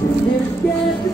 Had to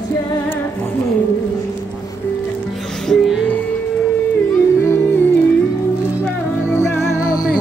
run around me.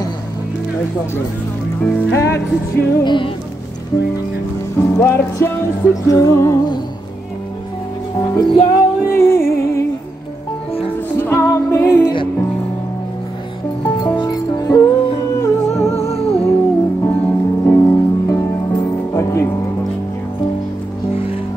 Have to choose what I chose to do. But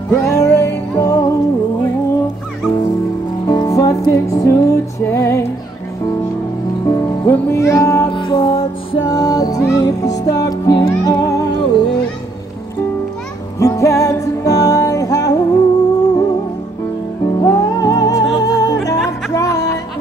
There ain't no room for things to change. When we are both so deeply stuck in our way, you can't deny how hard I've tried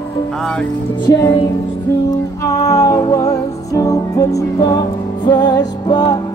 to change two hours to put you on first, but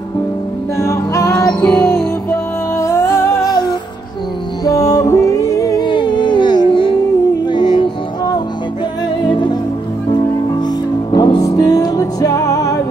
still a child.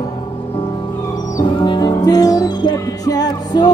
Didn't get the chance to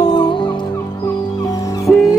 see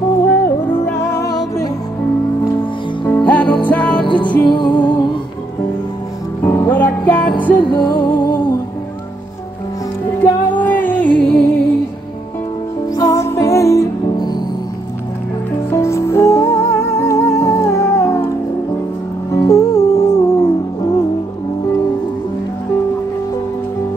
world around me. Had no time to choose what I got to lose.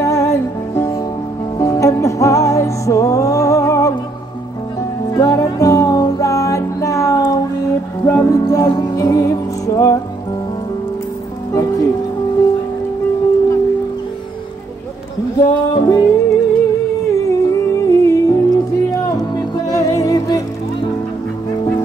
And high soul, but I know right now it probably doesn't even show. Thank you. Go easy on me, baby.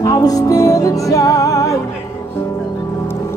I was still a child.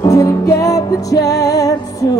Didn't get the chance to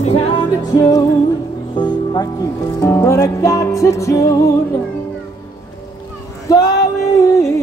no time to tune. Thank you. But I got to tune. Sorry.